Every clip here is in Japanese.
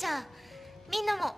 ちゃんみんなも。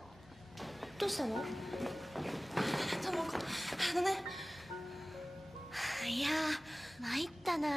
どうしたの？ともこあのね。いや参ったな。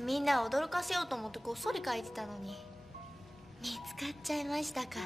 みんな驚かせようと思ってこっそり書いてたのに。見つかっちゃいましたか。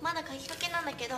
まだ書きかけなんだけど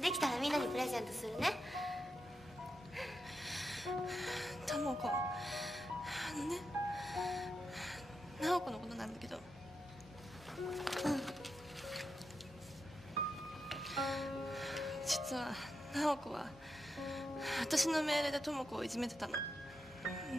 できたらみんなにプレゼントするね。ともこあのね。子のことなんだけど。実は直子は私の命令で智子をいじめてたの。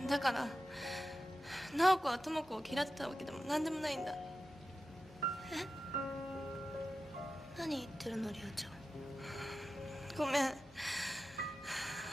だから直子は智子を嫌ってたわけでも何でもないんだ。何言ってるのりおちゃん。ごめん。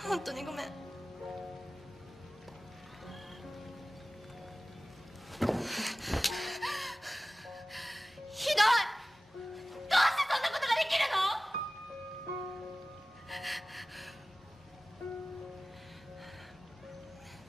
本当にごめん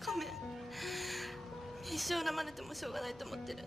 ごめん。一生恨まれてもしょうがないと思ってる。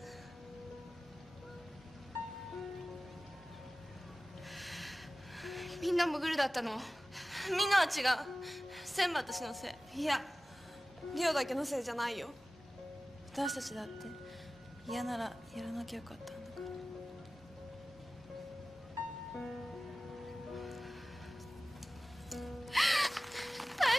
みんなもグルだったの？みんなは違う。全部私のせい。いやリオだけのせいじゃないよ。私たちだって嫌ならやらなきゃよかったんだから